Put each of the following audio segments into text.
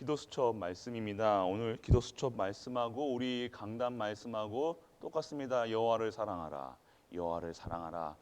기도 수첩 말씀입니다. 오늘 기도 수첩 말씀하고 우리 강단 말씀하고 똑같습니다. 여호와를 사랑하라. 여호와를 사랑하라.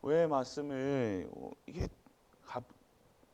왜 말씀을 어, 이게 갑-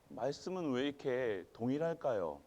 말씀은 왜 이렇게 동일할까요?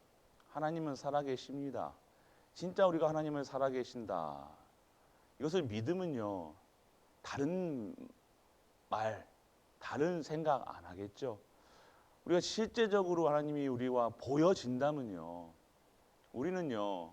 하나님은 살아계십니다. 진짜 우리가 하나님을 살아계신다. 이것을 믿으면요. 다른 말, 다른 생각 안 하겠죠. 우리가 실제적으로 하나님이 우리와 보여진다면요. 우리는요.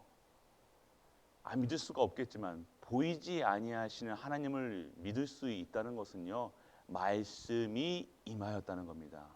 안 믿을 수가 없겠지만 보이지 아니하시는 하나님을 믿을 수 있다는 것은요. 말씀이 임하였다는 겁니다.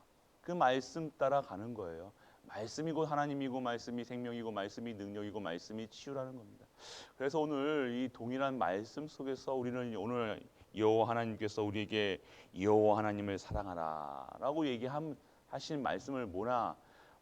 그 말씀 따라 가는 거예요. 말씀이고 하나님이고 말씀이 생명이고 말씀이 능력이고 말씀이 치유라는 겁니다. 그래서 오늘 이 동일한 말씀 속에서 우리는 오늘 여호와 하나님께서 우리에게 여호와 하나님을 사랑하라라고 얘기한 하신 말씀을 뭐나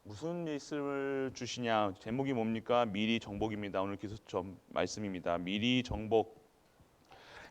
무슨 말씀을 주시냐 제목이 뭡니까? 미리 정복입니다. 오늘 기수점 말씀입니다. 미리 정복.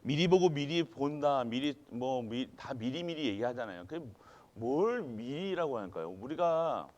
미리 보고 미리 본다. 미리 뭐 다 미리 미리 얘기하잖아요. 그뭘 미리라고 할까요. 우리가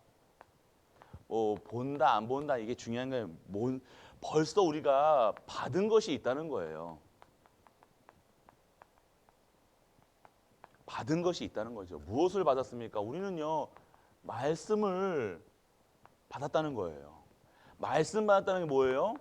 뭐 본다 안 본다 이게 중요한 게 뭔 벌써 우리가 받은 것이 있다는 거예요 받은 것이 있다는 거죠. 무엇을 받았습니까? 우리는요, 말씀을 받았다는 거예요. 말씀 받았다는 게 뭐예요?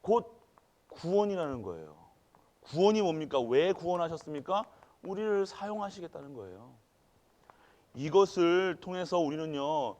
곧 구원이라는 거예요. 구원이 뭡니까? 왜 구원하셨습니까? 우리를 사용하시겠다는 거예요. 이것을 통해서 우리는요,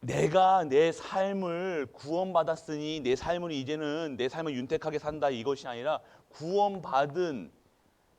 내가 내 삶을 구원받았으니 내 삶을 이제는 내 삶을 윤택하게 산다 이것이 아니라 구원받은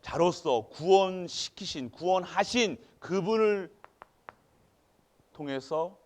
자로서 구원시키신 구원하신 그분을 통해서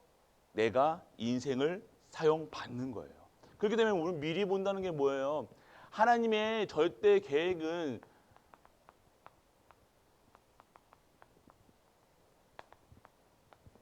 내가 인생을 사용받는 거예요. 그렇게 되면 우리 미리 본다는 게 뭐예요? 하나님의 절대 계획은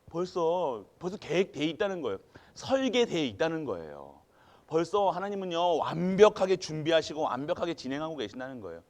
벌써 벌써 계획돼 있다는 거예요. 설계돼 있다는 거예요. 벌써 하나님은요 완벽하게 준비하시고 완벽하게 진행하고 계신다는 거예요.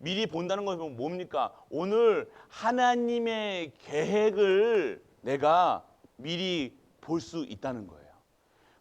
미리 본다는 것은 뭡니까? 오늘 하나님의 계획을 내가 미리 볼 수 있다는 거예요.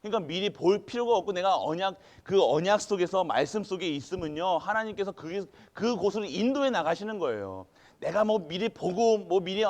그러니까 미리 볼 필요가 없고 내가 언약 그 언약 속에서 말씀 속에 있으면요 하나님께서 그 그곳을 인도해 나가시는 거예요. 내가 뭐 미리 보고 뭐 미리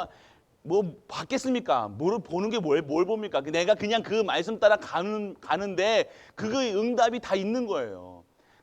뭐 받겠습니까? 뭘 보는 게뭘뭘 봅니까? 내가 그냥 그 말씀 따라 가는 가는데 그거 응답이 다 있는 거예요.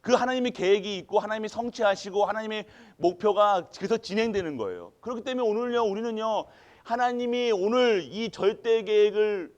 그 하나님의 계획이 있고 하나님이 성취하시고 하나님의 목표가 그래서 진행되는 거예요. 그렇기 때문에 오늘요 우리는요 하나님이 오늘 이 절대 계획을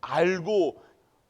알고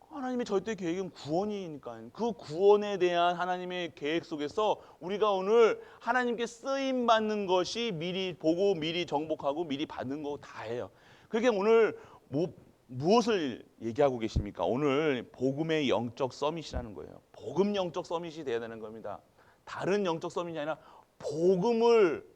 하나님의 절대 계획은 구원이니까 그 구원에 대한 하나님의 계획 속에서 우리가 오늘 하나님께 쓰임 받는 것이 미리 보고 미리 정복하고 미리 받는 거 다예요. 그렇게 오늘 뭐, 무엇을 얘기하고 계십니까? 오늘 복음의 영적 서밋이라는 거예요. 복음 영적 서밋이 돼야 되는 겁니다. 다른 영적 서밋이 아니라 복음을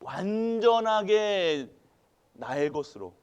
완전하게 나의 것으로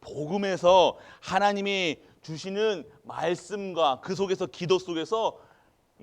복음에서 하나님이 주시는 말씀과 그 속에서 기도 속에서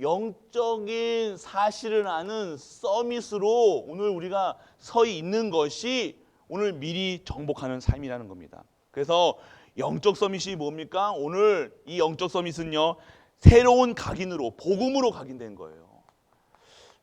영적인 사실을 아는 서밋으로 오늘 우리가 서 있는 것이 오늘 미리 정복하는 삶이라는 겁니다. 그래서 영적 서밋이 뭡니까? 오늘 이 영적 서밋은요. 새로운 각인으로 복음으로 각인된 거예요.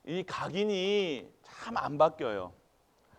이 각인이 참 안 바뀌어요.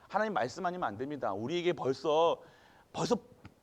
하나님 말씀 아니면 안 됩니다. 우리에게 벌써 벌써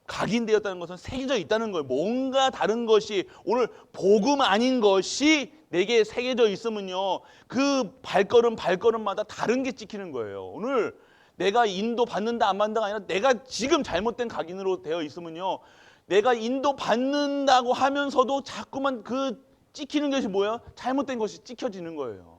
각인되었다는 것은 새겨져 있다는 거예요. 뭔가 다른 것이 오늘 복음 아닌 것이 내게 새겨져 있으면요. 그 발걸음 발걸음마다 다른 게 찍히는 거예요. 오늘 내가 인도 받는다 안 받는다가 아니라 내가 지금 잘못된 각인으로 되어 있으면요. 내가 인도 받는다고 하면서도 자꾸만 그 찍히는 것이 뭐야? 잘못된 것이 찍혀지는 거예요.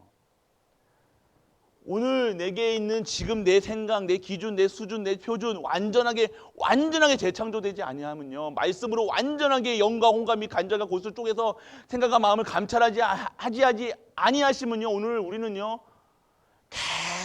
오늘 내게 있는 지금 내 생각, 내 기준, 내 수준, 내 표준 완전하게 완전하게 재창조되지 아니하면요 말씀으로 완전하게 영과 혼감이 간절과 고수 쪽에서 생각과 마음을 감찰하지 하지 하지 아니하시면요 오늘 우리는요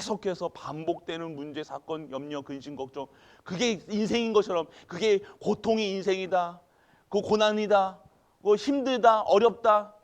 계속해서 반복되는 문제, 사건, 염려, 근심, 걱정. 그게 인생인 것처럼 그게 고통이 인생이다, 그 고난이다, 그 힘들다, 어렵다.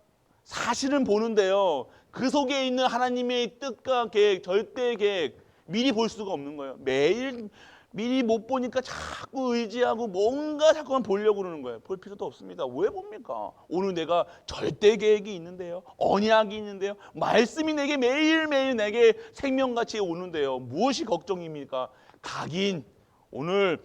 사실은 보는데요. 그 속에 있는 하나님의 뜻과 계획, 절대 계획 미리 볼 수가 없는 거예요. 매일 미리 못 보니까 자꾸 의지하고 뭔가 자꾸만 보려고 그러는 거예요. 볼 필요도 없습니다. 왜 봅니까? 오늘 내가 절대 계획이 있는데요. 언약이 있는데요. 말씀이 내게 매일매일 내게 생명같이 오는데요. 무엇이 걱정입니까? 각인. 오늘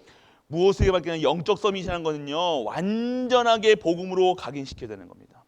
무엇을 밝히는 영적 서밋이라는 거는요. 완전하게 복음으로 각인시켜야 되는 겁니다.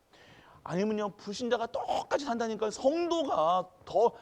아니면요. 불신자가 똑같이 산다니까 성도가 더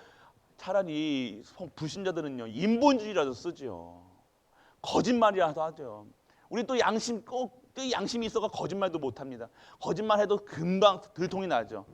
차라리 성- 불신자들은요. 인본주의라도 쓰죠. 거짓말이라도 하죠. 우리 또 양심 꼭또 양심이 있어가 거짓말도 못 합니다. 거짓말해도 금방 들통이 나죠.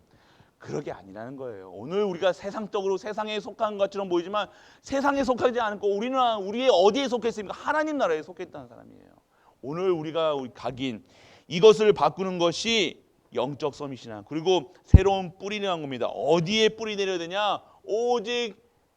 그러게 아니라는 거예요. 오늘 우리가 세상적으로 세상에 속한 것처럼 보이지만 세상에 속하지 않고 우리는 우리의 어디에 속했습니까? 하나님 나라에 속했다는 사람이에요. 오늘 우리가 우리 각인 이것을 바꾸는 것이 영적 서밋이나 그리고 새로운 뿌리라는 겁니다. 어디에 뿌리 내려야 되냐? 오직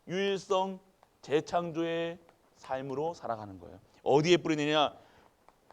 유일성 재창조의 삶으로 살아가는 거예요. 어디에 뿌리 내냐?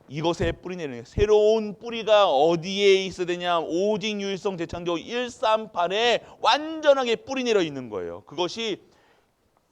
이것에 뿌리 내리는 거예요. 새로운 뿌리가 어디에 있어야 되냐? 오직 유일성 재창조 138에 완전하게 뿌리 내려 있는 거예요. 그것이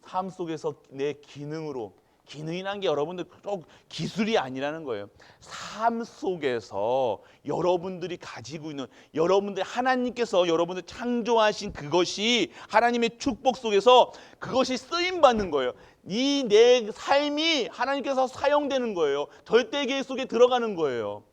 삶 속에서 내 기능으로 기능이란 게 여러분들 꼭 기술이 아니라는 거예요. 삶 속에서 여러분들이 가지고 있는 여러분들 하나님께서 여러분들 창조하신 그것이 하나님의 축복 속에서 그것이 쓰임 받는 거예요. 이 내 삶이 하나님께서 사용되는 거예요. 절대 계획 속에 들어가는 거예요.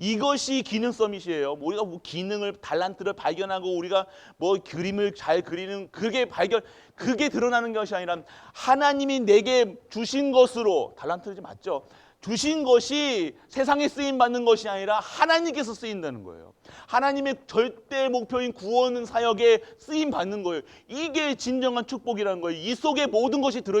이것이 기능 서밋이에요. 뭐 우리가 뭐 기능을 달란트를 발견하고 우리가 뭐 그림을 잘 그리는 그게 발견 그게 드러나는 것이 아니라 하나님이 내게 주신 것으로 달란트지 맞죠? 주신 것이 세상에 쓰임 받는 것이 아니라 하나님께서 쓰인다는 거예요. 하나님의 절대 목표인 구원 사역에 쓰임 받는 거예요. 이게 진정한 축복이라는 거예요. 이 속에 모든 것이 들어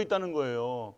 있다는 거예요.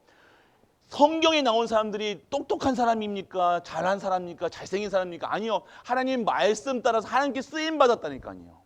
성경에 나온 사람들이 똑똑한 사람입니까? 잘한 사람입니까? 잘생긴 사람입니까? 아니요. 하나님 말씀 따라서 하나님께 쓰임 받았다니까요.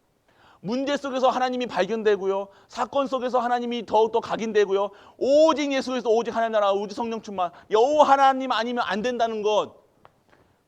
문제 속에서 하나님이 발견되고요. 사건 속에서 하나님이 더욱더 각인되고요. 오직 예수 그리스도 오직 하나님 나라 우주 성령 충만 여호와 하나님 아니면 안 된다는 것.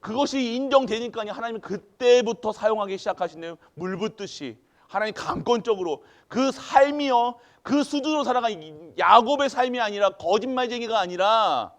그것이 인정되니까요. 하나님이 그때부터 사용하기 시작하시네요. 물 붓듯이. 하나님 강권적으로 그 삶이요. 그 수준으로 살아간 이 야곱의 삶이 아니라 거짓말쟁이가 아니라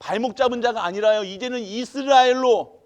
발목 잡은 자가 아니라요. 이제는 이스라엘로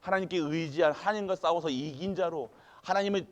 하나님께 의지한 하나님과 싸워서 이긴 자로 하나님의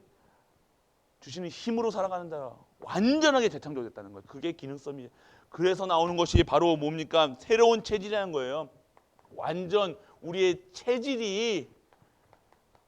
주시는 힘으로 살아가는 자가 완전하게 재창조됐다는 거예요. 그게 기능성이 그래서 나오는 것이 바로 뭡니까? 새로운 체질이라는 거예요. 완전 우리의 체질이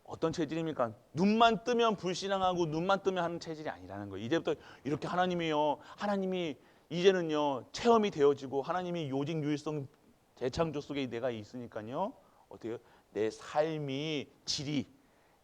어떤 체질입니까? 눈만 뜨면 불신앙하고 눈만 뜨면 하는 체질이 아니라는 거예요. 이제부터 이렇게 하나님이요. 하나님이 이제는요. 체험이 되어지고 하나님이 요직 유일성 재창조 속에 내가 있으니까요. 어때요? 내 삶이 질이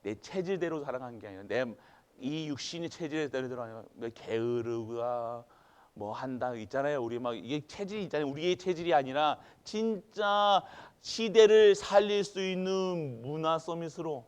내 체질대로 살아가는 게 아니라 내 이 육신의 체질대로 아니라 뭐 게으르가 뭐 한다 있잖아요. 우리 막 이게 체질이 있잖아요. 우리의 체질이 아니라 진짜 시대를 살릴 수 있는 문화 서밋으로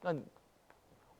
그러니까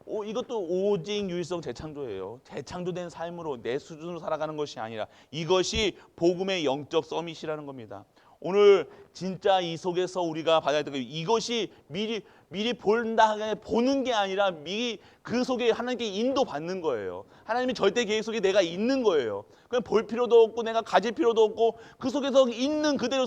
오, 이것도 오직 유일성 재창조예요. 재창조된 삶으로 내 수준으로 살아가는 것이 아니라 이것이 복음의 영적 서밋이라는 겁니다. 오늘 진짜 이 속에서 우리가 받아야 되는 이것이 미리 미리 본다 보는 게 아니라 미리 그 속에 하나님께 인도 받는 거예요. 하나님이 절대 계획 속에 내가 있는 거예요. 그냥 볼 필요도 없고 내가 가질 필요도 없고 그 속에서 있는 그대로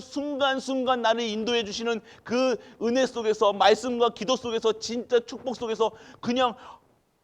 순간순간 나를 인도해 주시는 그 은혜 속에서 말씀과 기도 속에서 진짜 축복 속에서 그냥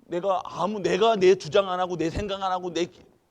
내가 아무 내가 내 주장 안 하고 내 생각 안 하고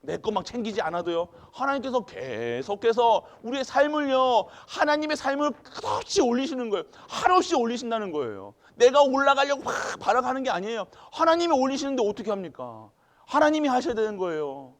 내내거막 챙기지 않아도요. 하나님께서 계속해서 우리의 삶을요. 하나님의 삶을 끝없이 올리시는 거예요. 한없이 올리신다는 거예요. 내가 올라가려고 막 바라가는 게 아니에요. 하나님이 올리시는데 어떻게 합니까? 하나님이 하셔야 되는 거예요.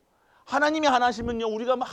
하나님이 안 하시면요. 우리가 막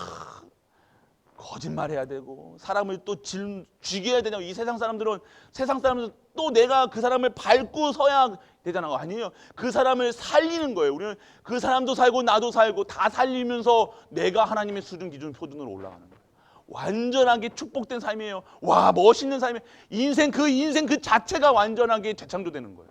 거짓말해야 되고 사람을 또 질, 죽여야 되냐 이 세상 사람들은 세상 사람들은 또 내가 그 사람을 밟고 서야 되잖아요 아니에요 그 사람을 살리는 거예요 우리는 그 사람도 살고 나도 살고 다 살리면서 내가 하나님의 수준 기준 표준으로 올라가는 거예요 완전하게 축복된 삶이에요 와 멋있는 삶이 인생 그 인생 그 자체가 완전하게 재창조되는 거예요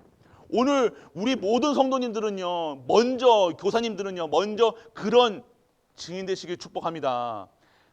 오늘 우리 모든 성도님들은요 먼저 교사님들은요 먼저 그런 증인 되시길 축복합니다.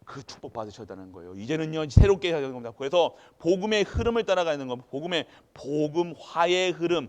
그 축복 받으셔야 되는 거예요. 이제는요 새롭게 해야 되는 겁니다. 그래서 복음의 흐름을 따라가는 겁니다. 복음의 복음화의 흐름.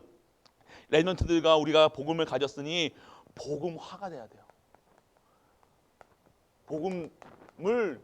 레넌트들과 우리가 복음을 가졌으니 복음화가 돼야 돼요. 복음을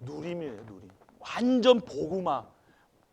누림이에요, 누림. 완전 복음화.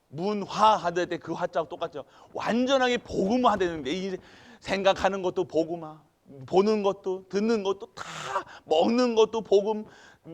문화하될 때그 화자하고 똑같죠. 완전하게 복음화 되는데 이 생각하는 것도 복음화, 보는 것도 듣는 것도 다 먹는 것도 복음,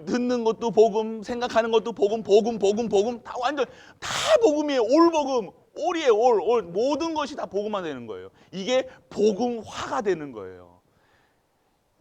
듣는 것도 복음, 생각하는 것도 복음, 복음, 복음, 복음 다 완전 다 복음이에요. 올 복음, 올이에요. 올, 올 모든 것이 다 복음화 되는 거예요. 이게 복음화가 되는 거예요.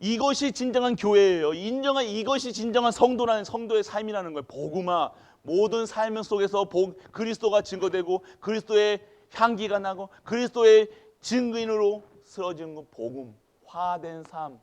이것이 진정한 교회예요. 인정한 이것이 진정한 성도라는 성도의 삶이라는 거예요. 복음화 모든 삶 속에서 복, 그리스도가 증거되고 그리스도의 향기가 나고 그리스도의 증인으로 쓰러지는 것 복음 화된 삶.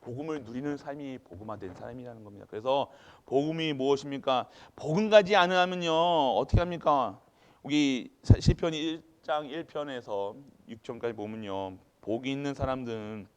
복음을 누리는 삶이 복음화된 삶이라는 겁니다. 그래서 복음이 무엇입니까? 복음 가지 않으면요 어떻게 합니까? 우리 시편 1장 1편에서 6절까지 보면요 복이 있는 사람들은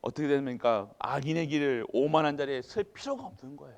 어떻게 됩니까? 악인의 길을 오만한 자리에 쓸 필요가 없는 거예요.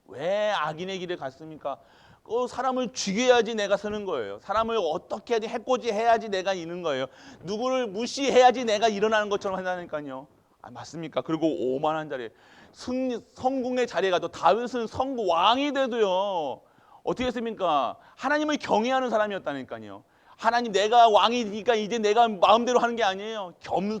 왜 악인의 길을 갔습니까? 그 사람을 죽여야지 내가 서는 거예요. 사람을 어떻게 해야지 해코지 해야지 내가 이는 거예요. 누구를 무시해야지 내가 일어나는 것처럼 한다니까요. 아, 맞습니까? 그리고 오만한 자리에 승리, 성공의 자리에 가도 다윗은 성공 왕이 돼도요. 어떻게 했습니까? 하나님을 경외하는 사람이었다니까요. 하나님 내가 왕이니까 이제 내가 마음대로 하는 게 아니에요. 겸,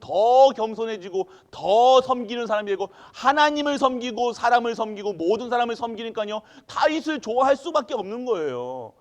더 겸손해지고 더 섬기는 사람이 되고 하나님을 섬기고 사람을 섬기고 모든 사람을 섬기니까요. 다윗을 좋아할 수밖에 없는 거예요.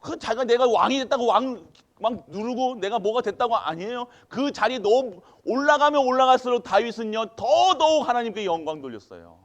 그 자기가 내가 왕이 됐다고 왕 막 누르고 내가 뭐가 됐다고 아니에요. 그 자리에 너무 올라가면 올라갈수록 다윗은요 더더욱 하나님께 영광 돌렸어요.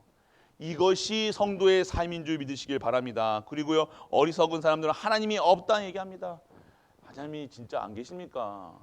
이것이 성도의 삶인 줄 믿으시길 바랍니다. 그리고요 어리석은 사람들은 하나님이 없다 얘기합니다. 하나님이 진짜 안 계십니까?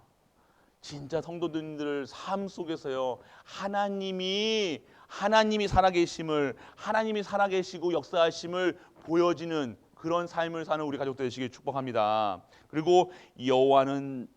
진짜 성도들 삶 속에서요 하나님이 하나님이 살아계심을 하나님이 살아계시고 역사하심을 보여지는 그런 삶을 사는 우리 가족 되시길 축복합니다. 그리고 여호와는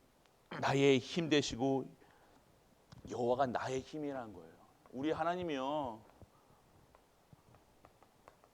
나의 힘 되시고 여호와가 나의 힘이라는 거예요. 우리 하나님이요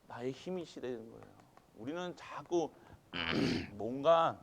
나의 힘이시되는 거예요. 우리는 자꾸 뭔가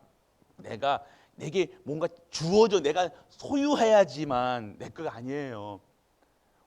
내가 내게 뭔가 주어져 내가 소유해야지만 내 거가 아니에요.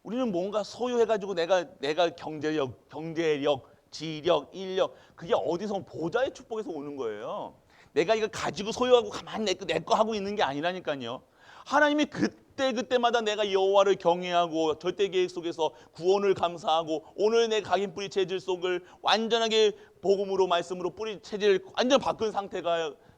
우리는 뭔가 소유해가지고 내가 내가 경제력, 경제력, 지력, 인력 그게 어디서 보좌의 축복에서 오는 거예요. 내가 이거 가지고 소유하고 가만 내거 내거 하고 있는 게 아니라니까요. 하나님이 그때 그때마다 내가 여호와를 경외하고 절대 계획 속에서 구원을 감사하고 오늘 내 각인 뿌리 체질 속을 완전하게 복음으로 말씀으로 뿌리 체질을 완전 바꾼 상태가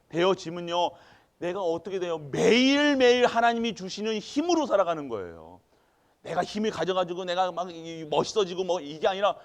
되어지면요. 내가 어떻게 돼요? 매일매일 하나님이 주시는 힘으로 살아가는 거예요. 내가 힘을 가져가지고 내가 막 멋있어지고 뭐 이게 아니라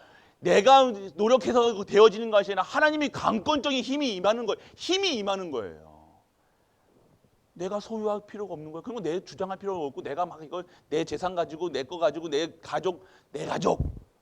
내가 노력해서 되어지는 것이 아니라 하나님이 강권적인 힘이 임하는 거예요. 힘이 임하는 거예요. 내가 소유할 필요가 없는 거예요. 그리고 내 주장할 필요가 없고 내가 막 이걸 내 재산 가지고 내 거 가지고 내 가족 내 가족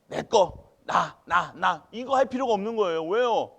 내 거 나 나 나 이거 할 필요가 없는 거예요. 왜요?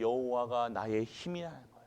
여호와가 나의 힘이라는 거예요.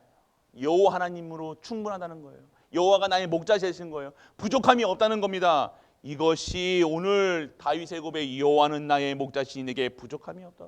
여호와 하나님으로 충분하다는 거예요. 여호와가 나의 목자 되신 거예요. 부족함이 없다는 겁니다. 이것이 오늘 다윗의 고백 여호와는 나의 목자시니 내게 부족함이 없다.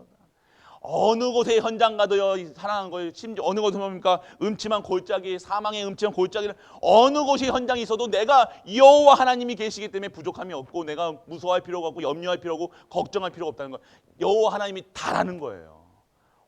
어느 곳에 현장 가도요 사랑한 거예요. 심지어 어느 곳에 뭡니까 음침한 골짜기 사망의 음침한 골짜기를 어느 곳에 현장이 있어도 내가 여호와 하나님이 계시기 때문에 부족함이 없고 내가 무서워할 필요가 없고 염려할 필요가 없고 걱정할 필요가 없다는 거예요. 여호와 하나님이 다라는 거예요.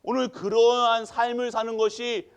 오늘 그러한 삶을 사는 것이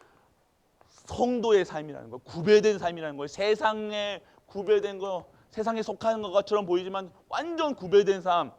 성도의 삶이라는 거, 구별된 삶이라는 거예요. 세상에 구별된 거, 세상에 속하는 것처럼 보이지만 완전 구별된 삶.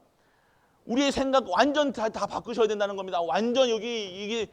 우리의 생각 완전 다, 다 바꾸셔야 된다는 겁니다. 완전 여기 이게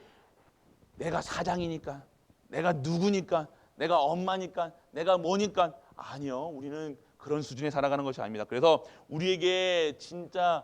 내가 사장이니까, 내가 누구니까, 내가 엄마니까, 내가 뭐니까 아니요. 우리는 그런 수준에 살아가는 것이 아닙니다. 그래서 우리에게 진짜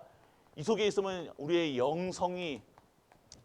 이 속에 있으면 우리의 영성이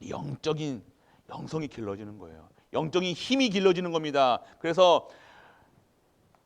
영적인 영성이 길러지는 거예요. 영적인 힘이 길러지는 겁니다. 그래서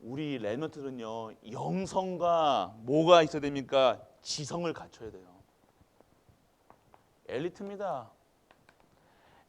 우리 레너트는요 영성과 뭐가 있어야 됩니까? 지성을 갖춰야 돼요. 엘리트입니다.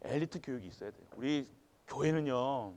엘리트 교육이 있어야 돼요. 우리 교회는요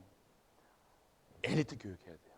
엘리트 교육해야 돼요.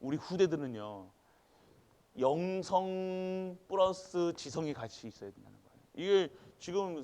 우리 후대들은요 영성 플러스 지성이 같이 있어야 된다는 거예요. 이게 지금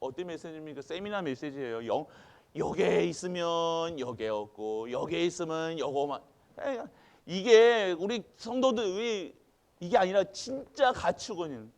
어떤 메시지입니까? 세미나 메시지예요. 영, 여기에 있으면 여기에 없고 여기에 있으면 여거만 이게 우리 성도들이 이게 아니라 진짜 가축은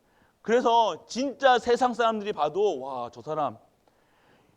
그래서 진짜 세상 사람들이 봐도 와 저 사람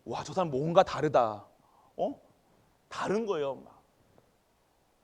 와 저 사람 뭔가 다르다. 어? 다른 거예요. 막.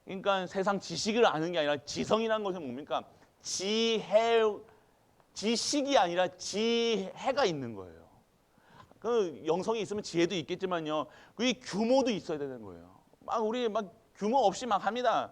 그러니까 세상 지식을 아는 게 아니라 지성이라는 것은 뭡니까? 지혜 지식이 아니라 지혜가 있는 거예요. 그 영성이 있으면 지혜도 있겠지만요. 그 규모도 있어야 되는 거예요. 막 우리 막 규모 없이 막 합니다.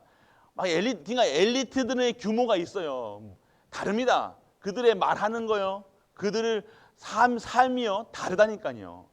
막 엘리 그러니까 엘리트들의 규모가 있어요. 다릅니다. 그들의 말하는 거요. 그들을 삶 삶이요 다르다니까요.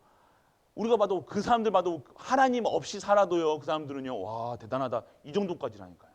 우리가 봐도 그 사람들 봐도 하나님 없이 살아도요. 그 사람들은요. 와 대단하다 이 정도까지라니까요.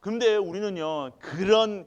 근데 우리는요 그런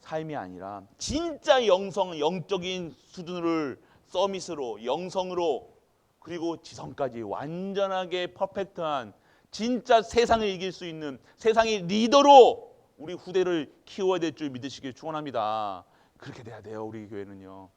삶이 아니라 진짜 영성 영적인 수준을 서밋으로 영성으로 그리고 지성까지 완전하게 퍼펙트한 진짜 세상을 이길 수 있는 세상의 리더로 우리 후대를 키워야 될 줄 믿으시길 축원합니다. 그렇게 돼야 돼요. 우리 교회는요.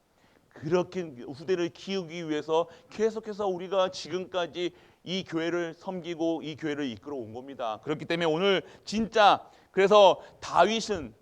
그렇게 후대를 키우기 위해서 계속해서 우리가 지금까지 이 교회를 섬기고 이 교회를 이끌어 온 겁니다. 그렇기 때문에 오늘 진짜 그래서 다윗은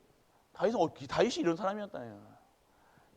다윗은 어, 다윗이 이런 사람이었다요.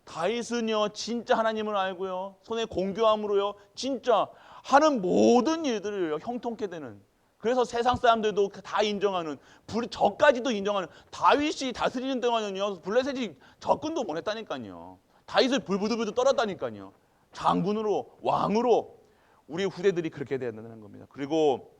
다윗은요 진짜 하나님을 알고요 손에 공교함으로요 진짜 하는 모든 일들을 형통케 되는 그래서 세상 사람들도 다 인정하는 불 저까지도 인정하는 다윗이 다스리는 동안은요 블레셋이 접근도 못했다니까요. 다윗을 불부들부들 떨었다니까요. 장군으로 왕으로 우리 후대들이 그렇게 된다는 겁니다. 그리고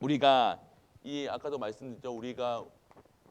우리가 이 아까도 말씀드렸죠. 우리가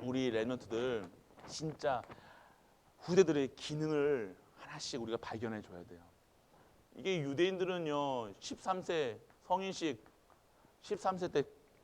우리 레넌트들 진짜 후대들의 기능을 하나씩 우리가 발견해 줘야 돼요. 이게 유대인들은요 13세 성인식 13세 때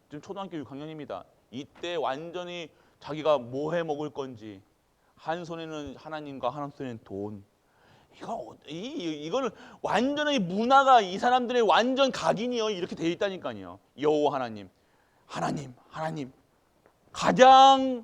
지금 초등학교 6학년입니다. 이때 완전히 자기가 뭐 해 먹을 건지 한 손에는 하나님과 한 손에는 돈. 이거 어- 이 이거는 완전히 문화가 이 사람들의 완전 각인이요 이렇게 돼 있다니까요. 여호와 하나님, 하나님, 하나님 가장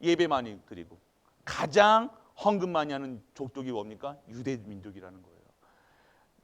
예배 많이 드리고 가장 헌금 많이 하는 족족이 뭡니까? 유대 민족이라는 거예요.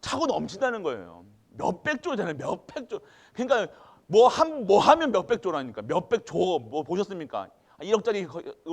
차고 넘친다는 거예요. 몇백 조잖아요. 몇백 조. 그러니까 뭐 한 뭐 하면 몇백 조라니까. 몇백 조. 뭐 보셨습니까? 1억짜리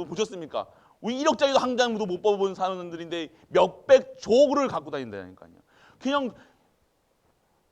보셨습니까? 우리 1억짜리도 한 장도 못 뽑은 사람들인데 몇백 조를 갖고 다닌다니까요. 그냥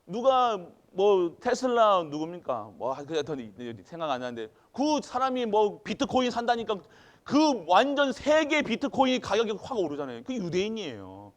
누가 뭐 테슬라 누굽니까? 뭐 하여튼 생각 안 나는데 그 사람이 뭐 비트코인 산다니까 그 완전 세계 비트코인 가격이 확 오르잖아요. 그 유대인이에요.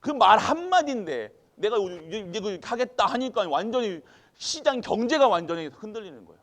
그 말 한마디인데 내가 이제 그 하겠다 하니까 완전히 시장 경제가 완전히 흔들리는 거예요.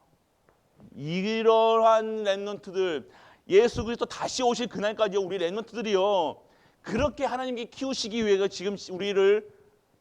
이러한 랩런트들 예수 그리스도 다시 오실 그날까지 우리 랩런트들이요. 그렇게 하나님께 키우시기 위해서 지금 우리를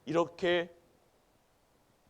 이렇게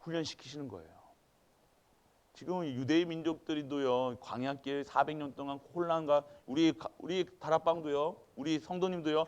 훈련시키시는 거예요. 지금 유대인 민족들이도요 광야길 400년 동안 혼란과 우리 우리 다락방도요 우리 성도님도요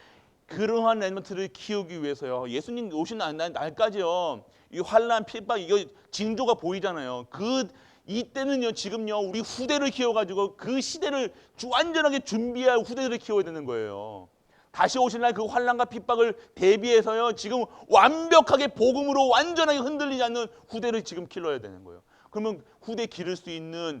그러한 렘넌트를 키우기 위해서요 예수님 오신 날, 날 까지요 이 환란 핍박 이거 징조가 보이잖아요 그 이때는요 지금요 우리 후대를 키워가지고 그 시대를 주- 완전하게 준비할 후대들을 키워야 되는 거예요. 다시 오실 날 그 환란과 핍박을 대비해서요 지금 완벽하게 복음으로 완전하게 흔들리지 않는 후대를 지금 길러야 되는 거예요. 그러면 후대 기를 수 있는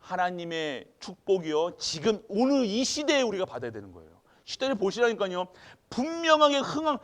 하나님의 축복이요 지금 오늘 이 시대에 우리가 받아야 되는 거예요. 시대를 보시라니까요 분명하게 흥황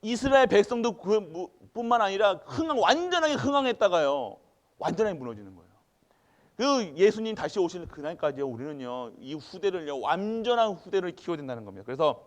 이스라엘 백성도 그 뭐- 뿐만 아니라 흥황 완전하게 흥황했다가요 완전하게 무너지는 거예요. 그 예수님 다시 오시는 그날까지요 우리는요 이 후대를요 완전한 후대를 키워야 된다는 겁니다. 그래서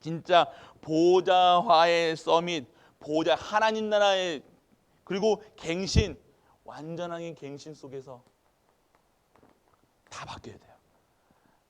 진짜 보좌화의 서밋, 보좌 하나님 나라의 그리고 갱신 완전한 갱신 속에서 다 바뀌어야 돼요.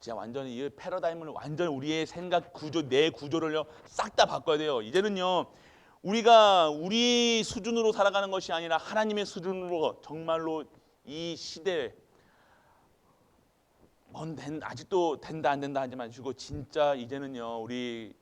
진짜 완전히 이 패러다임을 완전 우리의 생각 구조 내 구조를요 싹 다 바꿔야 돼요. 이제는요 우리가 우리 수준으로 살아가는 것이 아니라 하나님의 수준으로 정말로 이 시대 뭔 된, 아직도 된다 안 된다 하지 마시고 진짜 이제는요 우리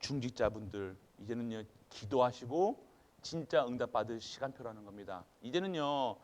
중직자분들 이제는요 기도하시고 진짜 응답 받을 시간표라는 겁니다. 이제는요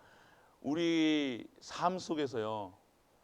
우리 삶 속에서요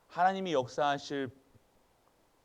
하나님이 역사하실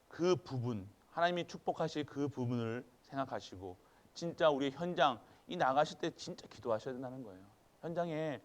그 부분, 하나님이 축복하실 그 부분을 생각하시고 진짜 우리 현장 이 나가실 때 진짜 기도하셔야 된다는 거예요. 현장에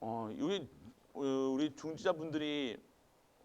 어, 우리 어, 우리 중지자분들이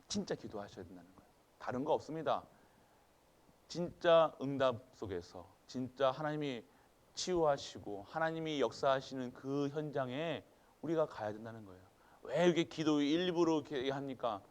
진짜 기도하셔야 된다는 거예요. 다른 거 없습니다. 진짜 응답 속에서 진짜 하나님이 치유하시고 하나님이 역사하시는 그 현장에 우리가 가야 된다는 거예요. 왜 이렇게 기도 일부러 이렇게 합니까?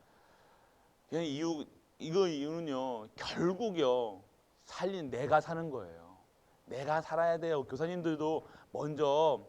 그냥 이유 이거 이유는요. 결국요. 살린 내가 사는 거예요. 내가 살아야 돼요. 교사님들도 먼저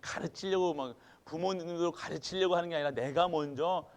가르치려고 막 부모님들도 가르치려고 하는 게 아니라 내가 먼저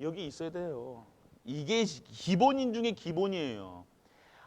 여기 있어야 돼요. 이게 기본인 중에 기본이에요.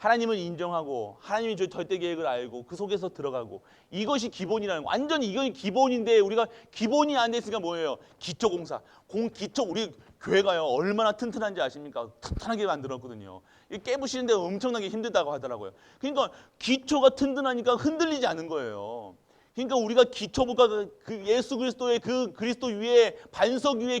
하나님을 인정하고 하나님이 저 절대 계획을 알고 그 속에서 들어가고 이것이 기본이라는 거. 완전 이건 기본인데 우리가 기본이 안 됐으니까 뭐예요? 기초 공사. 공 기초 우리 교회가요 얼마나 튼튼한지 아십니까? 튼튼하게 만들었거든요. 이 깨부시는데 엄청나게 힘들다고 하더라고요. 그러니까 기초가 튼튼하니까 흔들리지 않는 거예요. 그러니까 우리가 기초부가 그 예수 그리스도의 그 그리스도 위에 반석 위에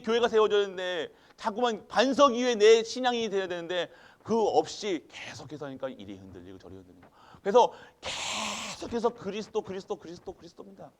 교회가 세워져야 되는데 자꾸만 반석 위에 내 신앙이 돼야 되는데 그 없이 계속해서 하니까 이리 흔들리고 저리 흔들리고 그래서 계속해서 그리스도 그리스도 그리스도 그리스도입니다.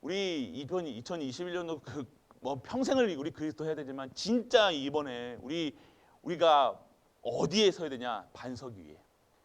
우리 이번 2021년도 그 뭐 평생을 우리 그리스도 해야 되지만 진짜 이번에 우리 우리가 어디에 서야 되냐 반석 위에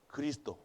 그리스도.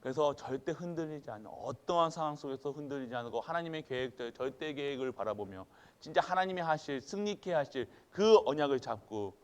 그래서 절대 흔들리지 않는 어떠한 상황 속에서 흔들리지 않고 하나님의 계획 절대 계획을 바라보며 진짜 하나님이 하실 승리케 하실 그 언약을 잡고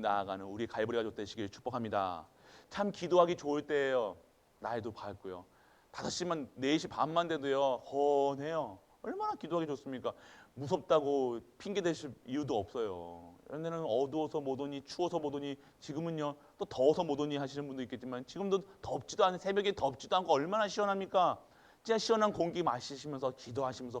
나아가는 우리 갈보리가 줬되시길 축복합니다. 참 기도하기 좋을 때예요. 날도 밝고요. 5시만 4시 반만 돼도요. 헌해요. 얼마나 기도하기 좋습니까? 무섭다고 핑계 대실 이유도 없어요. 옛날에는 어두워서 못 오니 추워서 못 오니 지금은요 또 더워서 못 오니 하시는 분도 있겠지만 지금도 덥지도 않은 새벽에 덥지도 않고 얼마나 시원합니까? 진짜 시원한 공기 마시시면서 기도하시면서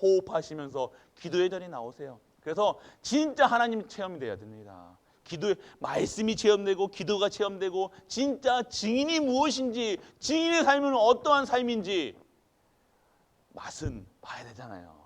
호흡하시면서 기도의 자리 나오세요. 그래서 진짜 하나님 체험이 돼야 됩니다. 기도의 말씀이 체험되고 기도가 체험되고 진짜 증인이 무엇인지 증인의 삶은 어떠한 삶인지 맛은 봐야 되잖아요.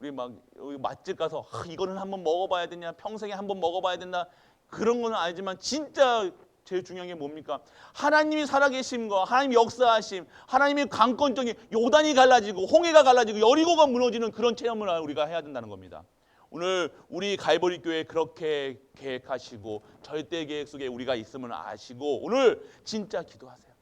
우리 막 맛집 가서 아, 이거는 한번 먹어봐야 되냐 평생에 한번 먹어봐야 된다 그런 거는 알지만 진짜 제일 중요한 게 뭡니까? 하나님이 살아계심과 하나님 역사하심, 하나님의 강권적인 요단이 갈라지고 홍해가 갈라지고 여리고가 무너지는 그런 체험을 우리가 해야 된다는 겁니다. 오늘 우리 갈보리 교회 그렇게 계획하시고 절대 계획 속에 우리가 있음을 아시고 오늘 진짜 기도하세요.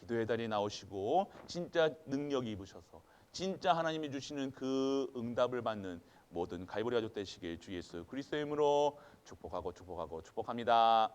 기도의 달이 나오시고 진짜 능력 입으셔서 진짜 하나님이 주시는 그 응답을 받는 모든 갈보리 가족 되시길 주 예수 그리스도의 이름으로 축복하고 축복하고 축복합니다.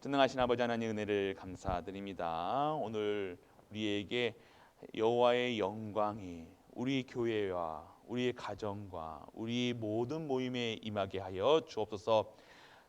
전능하신 아버지 하나님 은혜를 감사드립니다. 오늘 우리에게 여호와의 영광이 우리 교회와 우리의 가정과 우리 모든 모임에 임하게 하여 주옵소서.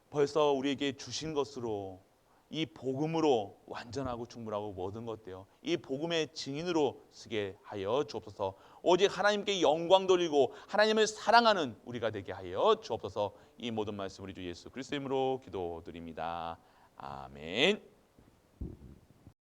벌써 우리에게 주신 것으로 이 복음으로 완전하고 충분하고 모든 것들요. 이 복음의 증인으로 쓰게 하여 주옵소서. 오직 하나님께 영광 돌리고 하나님을 사랑하는 우리가 되게 하여 주옵소서. 이 모든 말씀 우리 주 예수 그리스도 이름으로 기도드립니다. 아멘.